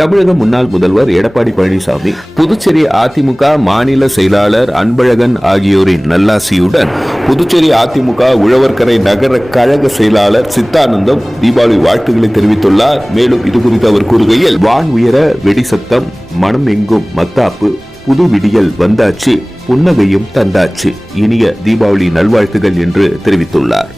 தமிழக முன்னாள் முதல்வர் எடப்பாடி பழனிசாமி புதுச்சேரி அதிமுக மாநில செயலாளர் அன்பழகன் ஆகியோரின் நல்லாசியுடன் புதுச்சேரி அதிமுக உழவர்கரை நகர கழக செயலாளர் சித்தானந்தம் தீபாவளி வாழ்த்துக்களை தெரிவித்துள்ளார். மேலும் இது குறித்து அவர் கூறுகையில் வான் உயர வெடி சத்தம் மனம் எங்கும் மத்தாப்பு புது விடியல் வந்தாச்சு புன்னகையும் தந்தாச்சு. இனிய தீபாவளி நல்வாழ்த்துகள் என்று தெரிவித்துள்ளார்.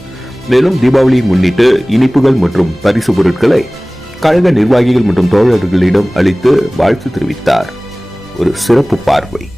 மேலும் தீபாவளியை முன்னிட்டு இனிப்புகள் மற்றும் பரிசு பொருட்களை கழக நிர்வாகிகள் மற்றும் தோழர்களிடம் அளித்து வாழ்த்து தெரிவித்தார். ஒரு சிறப்பு பார்வை.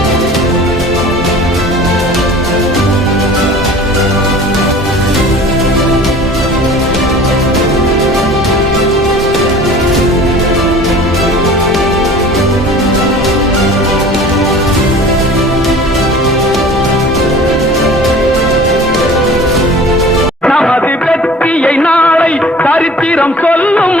வெற்றியை நாளை சரித்திரம் சொல்லும்.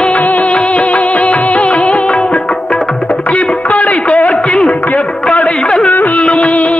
இப்படை தோற்கின் எப்படை வெல்லும்.